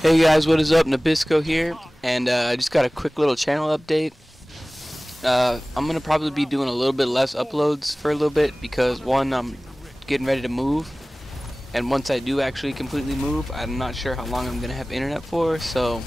Hey guys, what is up? Nabisco here, and uh, I just got a quick little channel update. Uh, I'm gonna probably be doing a little bit less uploads for a little bit because one, I'm getting ready to move, and once I do actually completely move, I'm not sure how long I'm gonna have internet for. So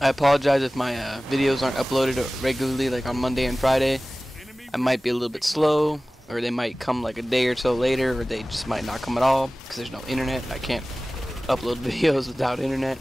I apologize if my uh, videos aren't uploaded regularly, like on Monday and Friday. I might be a little bit slow, or they might come like a day or so later, or they just might not come at all because there's no internet. I can't upload videos without internet.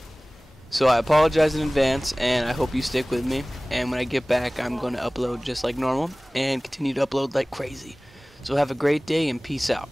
So I apologize in advance and I hope you stick with me. And when I get back, I'm going to upload just like normal and continue to upload like crazy. So have a great day and peace out.